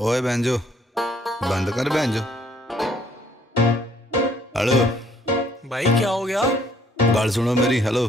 ओए बैंजो बंद कर बैंजो। हेलो। भाई क्या हो गया? गल सुनो मेरी हेलो।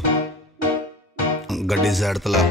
गड्डी साइड तला।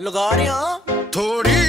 लगा रहे हैं थोड़ी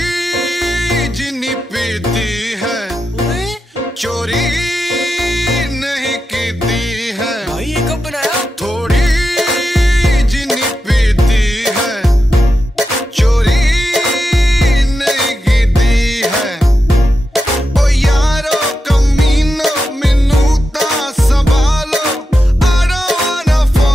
जिनी पीती है चोरी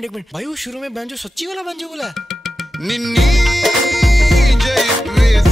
मिनट एक मिनट। भाई वो शुरू में बैंजो सच्ची वाला बैंजो बोला।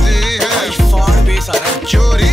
है। भाई फाड़ बेस आ रहा है चोरी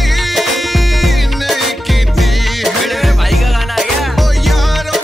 नहीं कीती मेरे है। मेरे भाई का यारो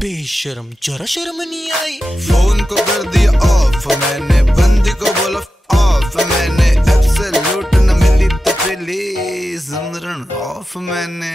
बेशरम जरा शर्म नहीं आई। फ़ोन को कर दिया ऑफ़ मैंने बंदी को बोला ऑफ़ मैंने एब्सोल्यूट न मिली तो प्लीज़ ऑफ़ मैंने।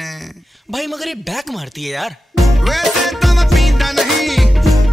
भाई मगर ये बैक मारती है यार। वैसे तो मैं पीता नहीं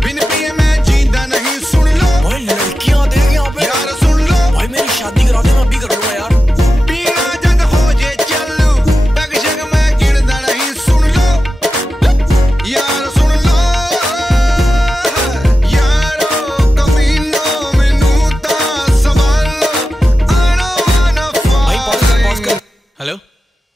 बिन पिए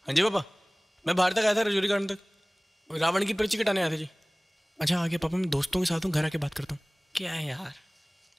हाँ जी पापा मैं बाहर तक आया था रजौरी गार्डन तक। रावण की पर्ची कटाने आए थे जी। अच्छा आगे पापा मैं दोस्तों के साथ हूँ घर आके बात करता हूँ। क्या है यार?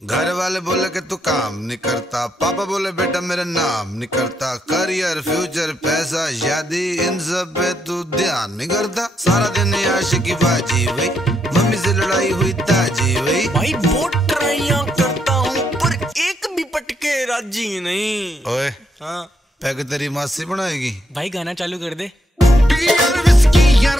घर वाले बोले कि तू काम नहीं करता। पापा बोले बेटा मेरा नाम नहीं करता। करियर फ्यूचर पैसा शादी इन सब पे तू ध्यान नहीं करता। सारा दिन आशिकी बाजी वही मम्मी से लड़ाई हुई ताजी वही भाई बहुत ट्राइयाँ करता हूँ पर एक भी पटके राज़ी नहीं। ओए। हाँ। ਪੈਗ ਤੇਰੀ ਮਾਸੀ ਬਣਾਏਗੀ। ਭਾਈ ਗਾਣਾ ਚਾਲੂ ਕਰ ਦੇ। ਬੀਅਰ ਵਿਸਕੀ ਯਾਰ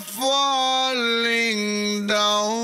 falling down